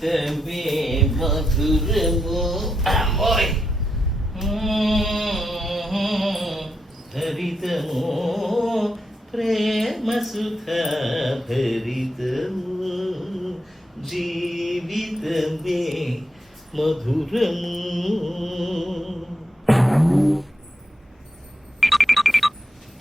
జీవితమే మధురము హరితము ప్రేమ సుఖ భరితము జీవితమే మధురము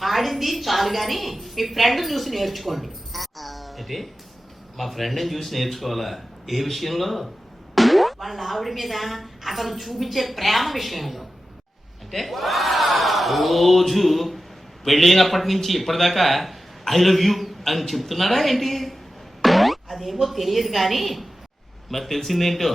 పాడింది చాలు గాని మీ ఫ్రెండ్ చూసి నేర్చుకోండి. అంటే మా ఫ్రెండ్ని చూసి నేర్చుకోవాలా? ఏ విషయంలో? వాళ్ళ ఆవిడ మీద అతను చూపించే ప్రేమ విషయంలో. అంటే? రోజు పెళ్ళైనప్పటి నుంచి ఇప్పటిదాకా ఐ లవ్ యూ అని చెప్తున్నాడా ఏంటి? అదేమో తెలియదు కానీ మరి తెలిసిందేంటో?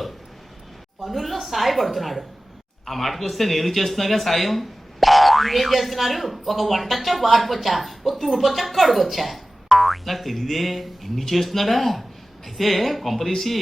పనుల్లో సాయపడుతున్నాడు. ఆ మాటకు వస్తే నేను చేస్తున్నాగా సాయం? మీరేం చేస్తున్నారు? ఒక వంటొచ్చా వార్పొచ్చా ఒక తుడిపొచ్చా కడుగొచ్చా. నాకు తెలియదే ఇన్ని చేస్తున్నాడా? అయితే కొంపదీసి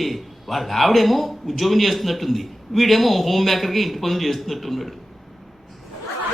వాళ్ళ ఆవిడేమో ఉద్యోగం చేస్తున్నట్టుంది. వీడేమో హోమ్ మేకర్గా ఇంటి పనులు చేస్తున్నట్టున్నాడు.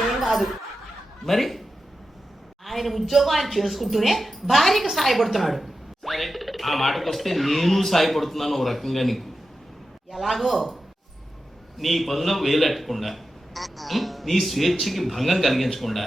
ఏం కాదు. మరి? ఆయన ఉద్యోగం ఆయన చేసుకుంటూనే భార్యకు సాయపడుతున్నాడు. సరే ఆ మాటకు వస్తే నేను సాయపడుతున్నాను ఓ రకంగా నీకు. ఎలాగో? నీ పనిలో వేలెట్టకుండా ఉం? నీ స్వేచ్ఛకి భంగం కలిగించకుండా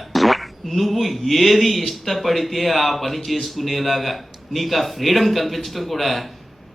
నువ్వు ఏది ఇష్టపడితే ఆ పని చేసుకునేలాగా నీకు ఆ ఫ్రీడమ్ కల్పించడం కూడా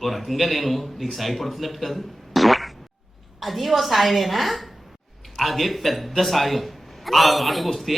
ఓ రకంగా నేను నీకు సాయపడుతున్నట్టు కాదు. అది ఓ సాయమేనా? అదే పెద్ద సాయం. ఆ మాటకు వస్తే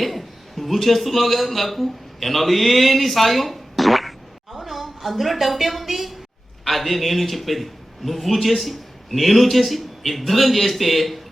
నువ్వు చేస్తున్నావు కదా నాకు ఎనలేని సాయం. అవును అందులో డౌట్ ఏముంది? అదే నేను చెప్పేది. నువ్వు చేసి నేను చేసి ఇద్దరం చేస్తే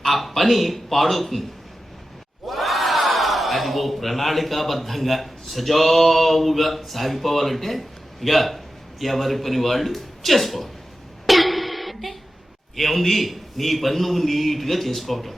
ఆ పని పాడవుతుంది. అది ఓ ప్రణాళికాబద్ధంగా సజావుగా సాగిపోవాలంటే ఇక ఎవరి పని వాళ్ళు చేసుకోవాలి ఏముంది? నీ పని నువ్వు నీట్గా చేసుకోవటం.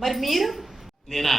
మరి మీరు? నేనా?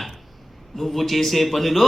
నువ్వు చేసే పనిలో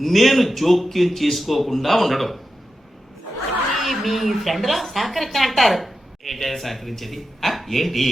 నేను జోక్యం చేసుకోకుండా ఉండడం. మీ ఫ్రెండ్లా సహకరించాలంటారు ఏంటే సహకరించేది? ఏంటి?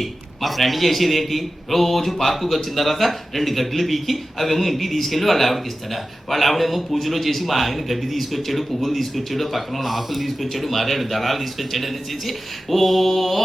మా ఫ్రెండ్ చేసేది ఏంటి? రోజు పార్కుకి వచ్చిన తర్వాత రెండు గడ్డలు పీకి అవేమో ఇంటికి తీసుకెళ్ళి వాళ్ళ ఆవిడకి ఇస్తాడా? వాళ్ళ ఆవిడేమో పూజలో చేసి మా ఆయన గడ్డి తీసుకొచ్చాడు పువ్వులు తీసుకొచ్చాడు పక్కన ఉన్న ఆకులు తీసుకొచ్చాడు మారాడు దళాలు తీసుకొచ్చాడు అనేసి ఓ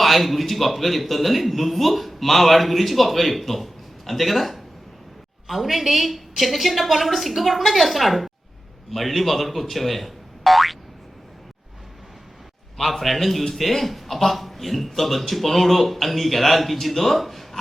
ఆయన గురించి గొప్పగా చెప్తుందని నువ్వు మా వాడి గురించి గొప్పగా చెప్తున్నావు. అంతే కదా? అవునండి. చిన్న చిన్న పనులు కూడా సిగ్గుపడకుండా చేస్తున్నాడు. మళ్ళీ మొదటికి వచ్చావయ్యా మా ఫ్రెండ్ని చూస్తే అబ్బా ఎంత మంచి పనుడో అని నీకు ఎలా అనిపించిందో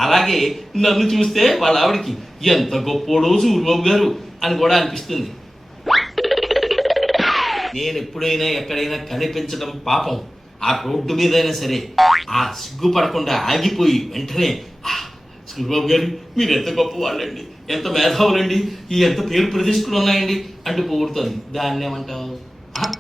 అలాగే నన్ను చూస్తే వాళ్ళ ఆవిడకి ఎంత గొప్పోడో సూర్యబాబు గారు అని కూడా అనిపిస్తుంది. నేను ఎప్పుడైనా ఎక్కడైనా కనిపించడం పాపం. ఆ రోడ్డు మీదైనా సరే ఆ సిగ్గుపడకుండా ఆగిపోయి వెంటనే సూర్యబాబు గారు మీరు ఎంత గొప్ప వాళ్ళండి ఎంత మేధావులండి ఈ ఎంత పేరు ప్రతిష్టలు ఉన్నాయండి అంటూ పోగొడుతుంది. దాన్నేమంటావు?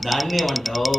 దాన్నేమంటావు?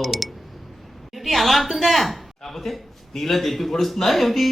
ఏమిటి? అలా అంటుందా? కాకపోతే నీలో తెప్పి పొడుస్తుందా ఏమిటి?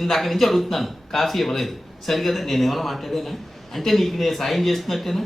ఇందాక నుంచి అడుగుతున్నాను. కాఫీ ఇవ్వలేదు. సరే కదా నేనేమైనా మాట్లాడానా? అంటే నీకు నేను సాయం చేస్తున్నట్టేనా?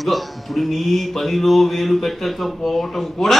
ఇగో ఇప్పుడు నీ పనిలో వేలు పెట్టకపోవటం కూడా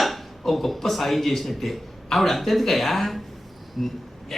ఒక గొప్ప సాయం చేసినట్టే. ఆవిడ అంతేందుకయ్యా?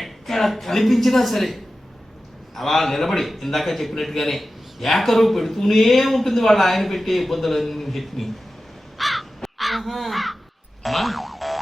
ఎక్కడ కనిపించినా సరే. అలా నిలబడి ఇందాక చెప్పినట్టుగానే ఏకరువు పెడుతూనే ఉంటుంది వాళ్ళ ఆయన పెట్టే ఇబ్బందులన్నింటినీ. అమ్మా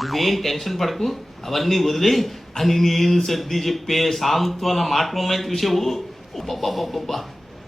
నువ్వేం టెన్షన్ పడకు అవన్నీ వదిలే అని నేను సర్ది చెప్పే సాంత్వన మాటలున్నాయి చూసావు.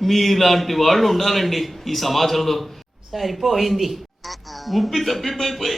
మీలాంటి వాళ్ళు ఉండాలండి ఈ సమాజంలో. సరిపోయింది. ఉబ్బి తప్పిపోయిపోయి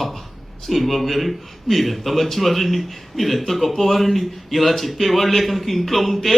అబ్బా సూర్యబాబు గారు మీరెంత మంచివారండి మీరెంత గొప్పవారండి. ఇలా చెప్పేవాళ్ళే కనుక ఇంట్లో ఉంటే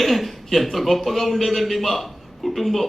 ఎంత గొప్పగా ఉండేదండి మా కుటుంబం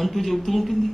అంటూ చెబుతూ ఉంటుంది.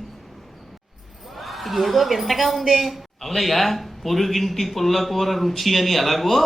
ఇది ఏదో వింతగా ఉందే. అవునయ్యా పొరుగింటి పుల్లకూర రుచి అని ఎలాగో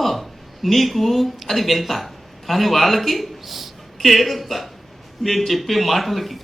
నీకు అది వింత. కానీ వాళ్ళకి కేరంత. నేను చెప్పే మాటలకి.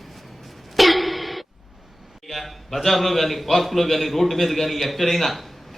బజార్లో కానీ పార్కులో కానీ రోడ్డు మీద కానీ ఎక్కడైనా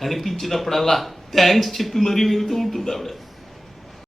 కనిపించినప్పుడల్లా థ్యాంక్స్ చెప్పి మరీ వెళ్తూ ఉంటుంది ఆవిడ.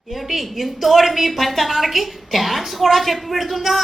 ఏమిటి? ఇంతోడి మీ పనితనాలకి థ్యాంక్స్ కూడా చెప్పి పెడుతుందా?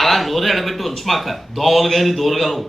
అలా నోరు ఎడబెట్టి ఉంచమాక. దోమలు కానీ దూరగలవు.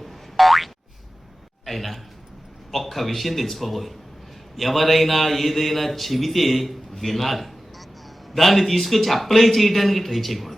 అయినా ఒక్క విషయం తెలుసుకోబోయ్. ఎవరైనా ఏదైనా చెబితే వినాలి. దాన్ని తీసుకొచ్చి అప్లై చేయడానికి ట్రై చేయకూడదు.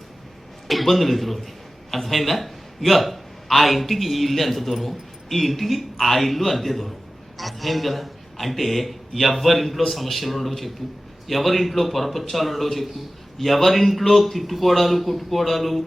ఇబ్బందులు ఎదురవుతాయి. అర్థమైందా? ఇక ఆ ఇంటికి ఈ ఇల్లు ఎంత దూరం? ఈ ఇంటికి ఆ ఇల్లు అంతే దూరం. అర్థమైంది కదా? అంటే ఎవరింట్లో సమస్యలు ఉండవు చెప్పు. ఎవరింట్లో పొరపచ్చాలు ఉండవు చెప్పు. ఎవరింట్లో తిట్టుకోవడాలు కొట్టుకోవడాలు.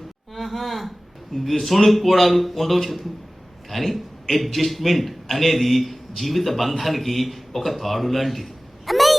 సొణుక్కోవడాలు ఉండవు చెప్పు. కానీ అడ్జస్ట్మెంట్ అనేది జీవిత బంధానికి ఒక తాడు లాంటిది.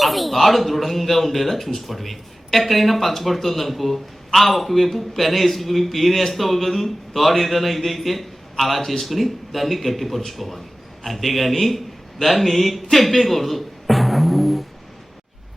ఆ తాడు దృఢంగా ఉండేలా చూసుకోవడమే ఎక్కడైనా పలచబడుతుంది అనుకో ఆ ఒకవైపు పెన వేసుకుని పేనేస్తావు కదూ తాడు ఏదైనా ఇదైతే అలా చేసుకుని దాన్ని గట్టిపరుచుకోవాలి. అంతేగాని దాన్ని తెంపేయకూడదు.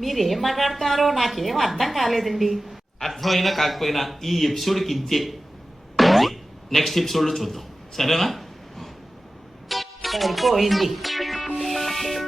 మీరేం మాట్లాడుతున్నారో నాకేం అర్థం కాలేదండి. అర్థమైనా కాకపోయినా ఈ ఎపిసోడ్కి ఇంతే. నెక్స్ట్ ఎపిసోడ్లో చూద్దాం. సరేనా? సరిపోయింది.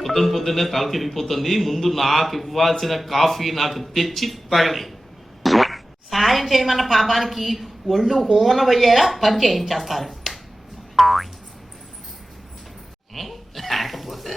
పొద్దున పొద్దున్నే తల తిరిగిపోతుంది. ముందు నాకు ఇవ్వాల్సిన కాఫీ నాకు తెచ్చి తాగలే. సాయం చేయమన్న పాపానికి ఒళ్ళు హోనవయ్యేలా పని చేయించేస్తారు. లేకపోతే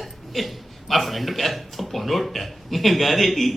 మా ఫ్రెండ్ పెద్ద పనొట్ట నేను కాదేటి?